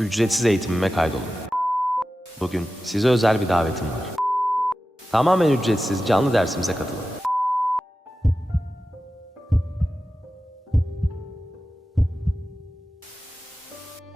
Ücretsiz eğitimime kaydolun. Bugün size özel bir davetim var. Tamamen ücretsiz canlı dersimize katılın.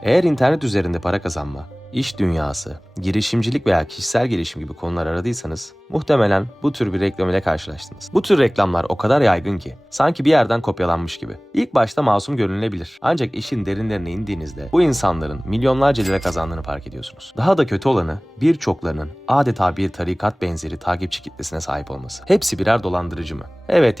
Eğer internet üzerinde para kazanma, iş dünyası, girişimcilik veya kişisel gelişim gibi konular aradıysanız muhtemelen bu tür bir reklam ile karşılaştınız. Bu tür reklamlar o kadar yaygın ki sanki bir yerden kopyalanmış gibi. İlk başta masum görünebilir. Ancak işin derinlerine indiğinizde bu insanların milyonlarca lira kazandığını fark ediyorsunuz. Daha da kötü olanı birçoklarının adeta bir tarikat benzeri takipçi kitlesine sahip olması. Hepsi birer dolandırıcı mı? Evet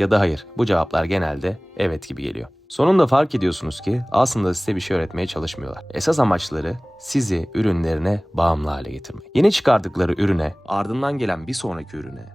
ya da hayır. Bu cevaplar genelde evet gibi geliyor. Sonunda fark ediyorsunuz ki aslında size bir şey öğretmeye çalışmıyorlar. Esas amaçları sizi ürünlerine bağımlı hale getirmek. Yeni çıkardıkları ürüne, ardından gelen bir sonraki ürüne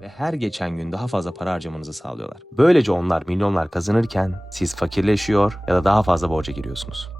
ve her geçen gün daha fazla para harcamanızı sağlıyorlar. Böylece onlar milyonlar kazanırken siz fakirleşiyor ya da daha fazla borca giriyorsunuz.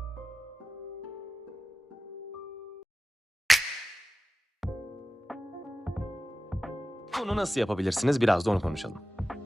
Bunu nasıl yapabilirsiniz biraz da onu konuşalım.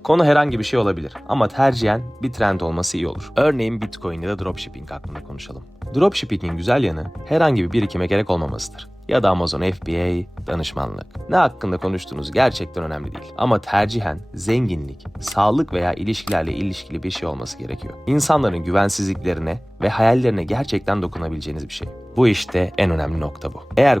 Konu herhangi bir şey olabilir ama tercihen bir trend olması iyi olur. Örneğin Bitcoin ya da dropshipping hakkında konuşalım. Dropshipping'in güzel yanı herhangi bir birikime gerek olmamasıdır. Ya da Amazon FBA, danışmanlık. Ne hakkında konuştuğunuz gerçekten önemli değil. Ama tercihen zenginlik, sağlık veya ilişkilerle ilişkili bir şey olması gerekiyor. İnsanların güvensizliklerine ve hayallerine gerçekten dokunabileceğiniz bir şey. Bu işte en önemli nokta bu. Eğer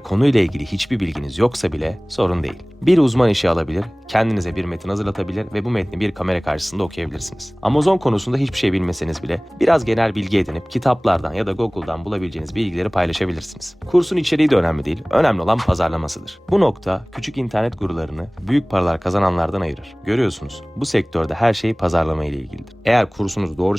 konuyla ilgili hiçbir bilginiz yoksa bile sorun değil. Bir uzman işe alabilir, kendinize bir metin hazırlatabilir ve bu metni bir kamera karşısında okuyabilirsiniz. Amazon konusunda hiçbir şey bilmeseniz bile biraz genel bilgi edinip kitaplardan ya da Google'dan bulabileceğiniz bilgileri paylaşabilirsiniz. Kursun içeriği de önemli değil, önemli olan pazarlamasıdır. Bu nokta küçük internet gurularını büyük paralar kazananlardan ayırır. Görüyorsunuz, bu sektörde her şey pazarlama ile ilgilidir. Eğer kursunuzu doğru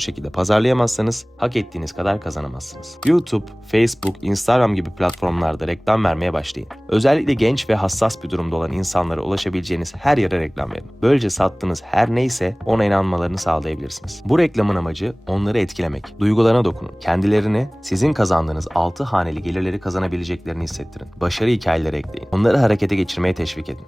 şekilde pazarlayamazsanız hak ettiğiniz kadar kazanamazsınız. YouTube, Facebook, Instagram gibi platformlarda reklam vermeye başlayın. Özellikle genç ve hassas bir durumda olan insanlara ulaşabileceğiniz her yere reklam verin. Böylece sattığınız her neyse ona inanmalarını sağlayabilirsiniz. Bu reklamın amacı onları etkilemek, duygularına dokunun. Kendilerini sizin kazandığınız 6 haneli gelirleri kazanabileceklerini hissettirin. Başarı hikayeleri ekleyin. Onları harekete geçirmeye teşvik edin.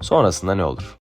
Sonrasında ne olur?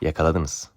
Yakaladınız.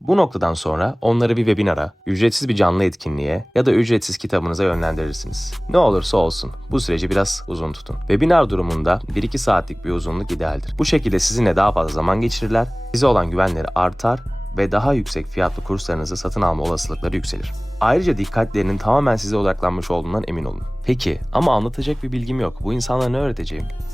Bu noktadan sonra onları bir webinara, ücretsiz bir canlı etkinliğe ya da ücretsiz kitabınıza yönlendirirsiniz. Ne olursa olsun bu süreci biraz uzun tutun. Webinar durumunda 1-2 saatlik bir uzunluk idealdir. Bu şekilde sizinle daha fazla zaman geçirirler, size olan güvenleri artar ve daha yüksek fiyatlı kurslarınızı satın alma olasılıkları yükselir. Ayrıca dikkatlerinin tamamen size odaklanmış olduğundan emin olun. Peki ama anlatacak bir bilgim yok. Bu insanlara ne öğreteceğim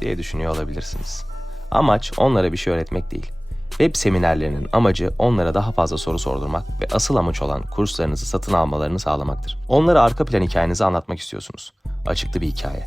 diye düşünüyor olabilirsiniz. Amaç onlara bir şey öğretmek değil. Web seminerlerinin amacı onlara daha fazla soru sordurmak ve asıl amaç olan kurslarınızı satın almalarını sağlamaktır. Onlara arka plan hikayenizi anlatmak istiyorsunuz. Açıklı bir hikaye.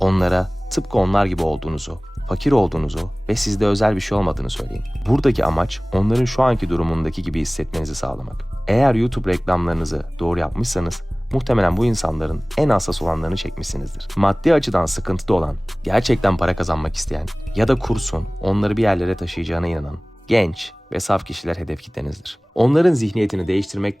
Onlara tıpkı onlar gibi olduğunuzu, fakir olduğunuzu ve sizde özel bir şey olmadığını söyleyin. Buradaki amaç onların şu anki durumundaki gibi hissetmenizi sağlamak. Eğer YouTube reklamlarınızı doğru yapmışsanız muhtemelen bu insanların en hassas olanlarını çekmişsinizdir. Maddi açıdan sıkıntıda olan, gerçekten para kazanmak isteyen ya da kursun onları bir yerlere taşıyacağına inanan genç ve saf kişiler hedef kitlenizdir. Onların zihniyetini değiştirmek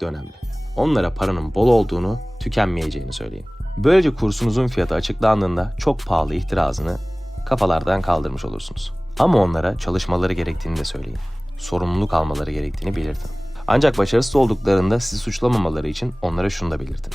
de önemli. Onlara paranın bol olduğunu, tükenmeyeceğini söyleyin. Böylece kursunuzun fiyatı açıklandığında çok pahalı itirazını kafalardan kaldırmış olursunuz. Ama onlara çalışmaları gerektiğini de söyleyin. Sorumluluk almaları gerektiğini belirtin. Ancak başarısız olduklarında sizi suçlamamaları için onlara şunu da belirtin.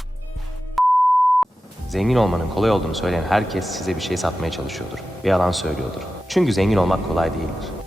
Zengin olmanın kolay olduğunu söyleyen herkes size bir şey satmaya çalışıyordur. Bir yalan söylüyordur. Çünkü zengin olmak kolay değildir.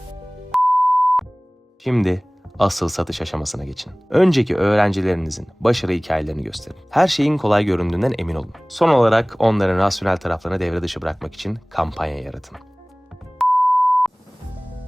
Şimdi asıl satış aşamasına geçin. Önceki öğrencilerinizin başarı hikayelerini gösterin. Her şeyin kolay göründüğünden emin olun. Son olarak onların rasyonel taraflarını devre dışı bırakmak için kampanya yaratın.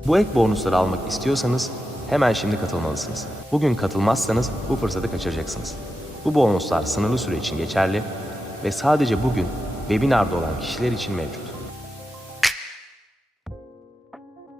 Bu ek bonusları almak istiyorsanız hemen şimdi katılmalısınız. Bugün katılmazsanız bu fırsatı kaçıracaksınız. Bu bonuslar sınırlı süre için geçerli ve sadece bugün webinarda olan kişiler için mevcut.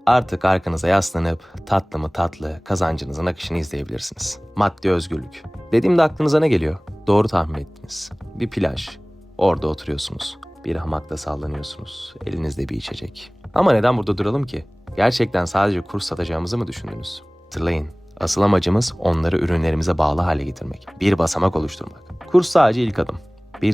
Artık arkanıza yaslanıp tatlı mı tatlı kazancınızın akışını izleyebilirsiniz. Maddi özgürlük. Dediğimde aklınıza ne geliyor? Doğru tahmin ettiniz. Bir plaj. Orada oturuyorsunuz. Bir hamakta sallanıyorsunuz. Elinizde bir içecek. Ama neden burada duralım ki? Gerçekten sadece kurs satacağımızı mı düşündünüz? Hatırlayın. Asıl amacımız onları ürünlerimize bağlı hale getirmek. Bir basamak oluşturmak. Kurs sadece ilk adım. Bir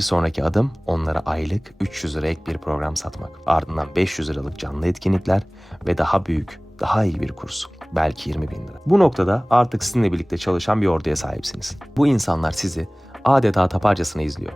sonraki adım onlara aylık 300 lira bir program satmak. Ardından 500 liralık canlı etkinlikler ve daha büyük, daha iyi bir kurs. Belki 20 bin lira. Bu noktada artık sizinle birlikte çalışan bir orduya sahipsiniz. Bu insanlar sizi adeta taparcasına izliyor.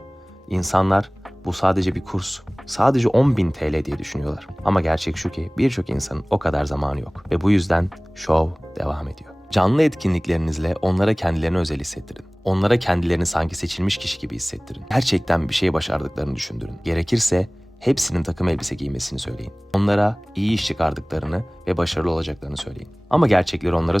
İnsanlar bu sadece bir kurs, sadece 10.000 TL diye düşünüyorlar. Ama gerçek şu ki birçok insanın o kadar zamanı yok ve bu yüzden şov devam ediyor. Canlı etkinliklerinizle onlara kendilerini özel hissettirin. Onlara kendilerini sanki seçilmiş kişi gibi hissettirin. Gerçekten bir şey başardıklarını düşündürün. Gerekirse hepsinin takım elbise giymesini söyleyin. Onlara iyi iş çıkardıklarını ve başarılı olacaklarını söyleyin. Ama gerçekleri onlara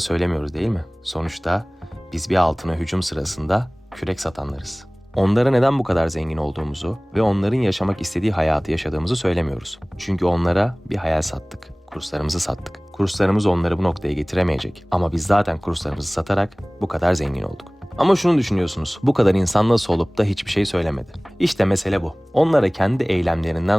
söylemiyoruz değil mi? Sonuçta biz bir altına hücum sırasında kürek satanlarız. Onlara neden bu kadar zengin olduğumuzu ve onların yaşamak istediği hayatı yaşadığımızı söylemiyoruz. Çünkü onlara bir hayal sattık. Kurslarımızı sattık. Kurslarımız onları bu noktaya getiremeyecek. Ama biz zaten kurslarımızı satarak bu kadar zengin olduk. Ama şunu düşünüyorsunuz, bu kadar insan nasıl olup da hiçbir şey söylemedi? İşte mesele bu. Onlara kendi eylemlerinden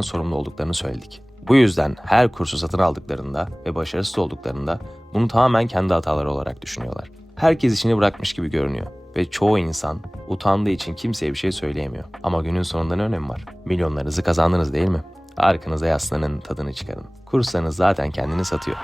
sorumlu olduklarını söyledik. Bu yüzden her kursu satın aldıklarında ve başarısız olduklarında bunu tamamen kendi hataları olarak düşünüyorlar. Herkes işini bırakmış gibi görünüyor ve çoğu insan utandığı için kimseye bir şey söyleyemiyor. Ama günün sonunda ne önemi var? Milyonlarınızı kazandınız değil mi? Arkanıza yaslanın, tadını çıkarın. Kurslarınız zaten kendini satıyor.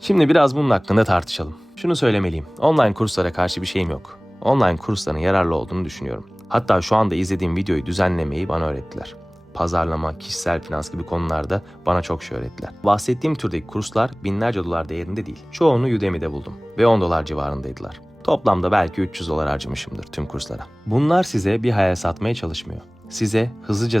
Şimdi biraz bunun hakkında tartışalım. Şunu söylemeliyim. Online kurslara karşı bir şeyim yok. Online kursların yararlı olduğunu düşünüyorum. Hatta şu anda izlediğim videoyu düzenlemeyi bana öğrettiler. Pazarlama, kişisel finans gibi konularda bana çok şey öğrettiler. Bahsettiğim türdeki kurslar binlerce dolar değerinde değil. Çoğunu Udemy'de buldum ve 10 dolar civarındaydılar. Toplamda belki 300 dolar harcamışımdır tüm kurslara. Bunlar size bir hayal satmaya çalışmıyor. Size hızlıca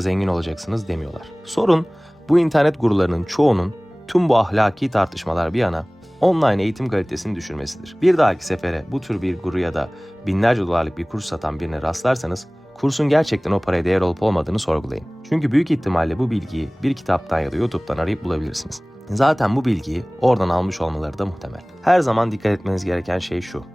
zengin olacaksınız demiyorlar. Sorun bu internet gurularının çoğunun tüm bu ahlaki tartışmalar bir yana online eğitim kalitesini düşürmesidir. Bir dahaki sefere bu tür bir guru ya da binlerce dolarlık bir kurs satan birine rastlarsanız kursun gerçekten o paraya değer olup olmadığını sorgulayın. Çünkü büyük ihtimalle bu bilgiyi bir kitaptan ya da YouTube'dan arayıp bulabilirsiniz. Zaten bu bilgiyi oradan almış olmaları da muhtemel. Her zaman dikkat etmeniz gereken şey şu.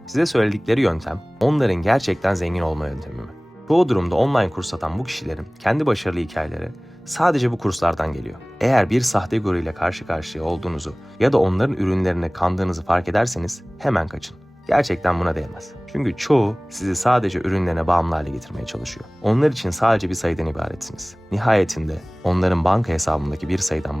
Size söyledikleri yöntem onların gerçekten zengin olma yöntemi mi? Çoğu durumda online kurs satan bu kişilerin kendi başarılı hikayeleri sadece bu kurslardan geliyor. Eğer bir sahte guru ile karşı karşıya olduğunuzu ya da onların ürünlerine kandığınızı fark ederseniz hemen kaçın. Gerçekten buna değmez. Çünkü çoğu sizi sadece ürünlerine bağımlı hale getirmeye çalışıyor. Onlar için sadece bir sayıdan ibaretsiniz. Nihayetinde onların banka hesabındaki bir sayıdan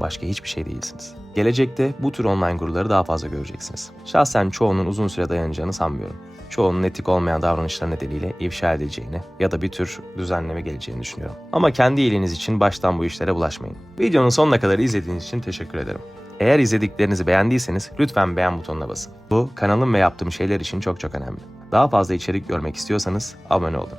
başka hiçbir şey değilsiniz. Gelecekte bu tür online guruları daha fazla göreceksiniz. Şahsen çoğunun uzun süre dayanacağını sanmıyorum. Çoğunun etik olmayan davranışlar nedeniyle ifşa edileceğini ya da bir tür düzenleme geleceğini düşünüyorum. Ama kendi iyiliğiniz için baştan bu işlere bulaşmayın. Videonun sonuna kadar izlediğiniz için teşekkür ederim. Eğer izlediklerinizi beğendiyseniz lütfen beğen butonuna basın. Bu kanalım ve yaptığım şeyler için çok çok önemli. Daha fazla içerik görmek istiyorsanız abone olun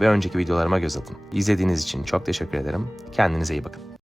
ve önceki videolarıma göz atın. İzlediğiniz için çok teşekkür ederim. Kendinize iyi bakın.